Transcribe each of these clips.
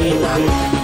Thank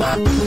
you.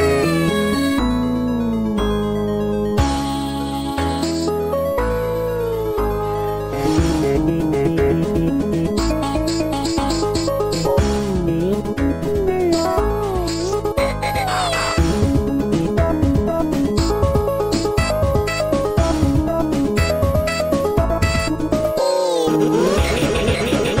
なるほど。